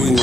We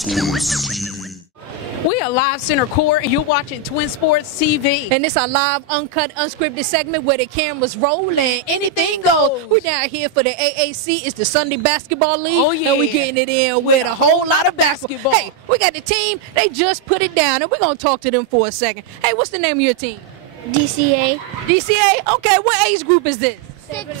are live center court, and you're watching Twin Sports TV. And it's a live, uncut, unscripted segment where the cameras rolling. Anything goes. We're down here for the AAC. It's the Sunday Basketball League. Oh, yeah. And we're getting it in with a whole lot of basketball. Hey, we got the team. They just put it down, and we're going to talk to them for a second. Hey, what's the name of your team? DCA. DCA? Okay, what age group is this? Six.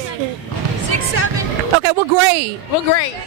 Six, seven? Okay, what grade? What grade? Oh,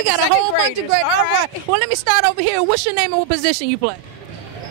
we, got, a whole bunch of grades. All right. Well, let me start over here. What's your name and what position you play?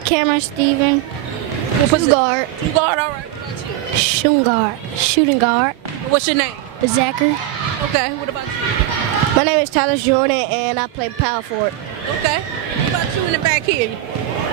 Cameron Steven. What position? Guard. You guard, all right. What about you? Shooting guard. Shooting guard. What's your name? Zachary. Okay, what about you? My name is Tyler Jordan, and I play power forward. Okay. What about you in the back here?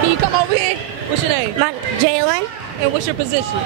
Can you come over here? What's your name? My Jalen. And what's your position?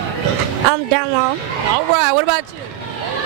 I'm down low. All right, what about you?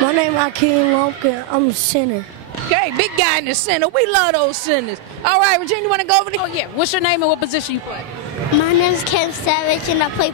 My name is Akeem Lumpkin. I'm a center. Okay, big guy in the center. We love those centers. All right, Virginia, you want to go over there? Oh, yeah. What's your name and what position you play? My name is Ken Savage, and I play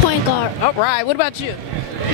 point guard. All right, what about you?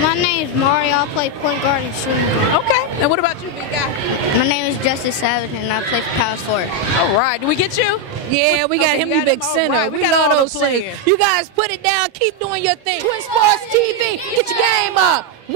My name is Mario. I play point guard and shooting guard. Okay, and what about you, big guy? My name is Justice Savage, and I play power forward. All right, did we get you? Yeah, we got Okay, him, we you big him. Center. right, we we got got all all those centers. players. You guys put it down, keep doing your thing. Twin Sports TV, get your game up. Woo!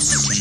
We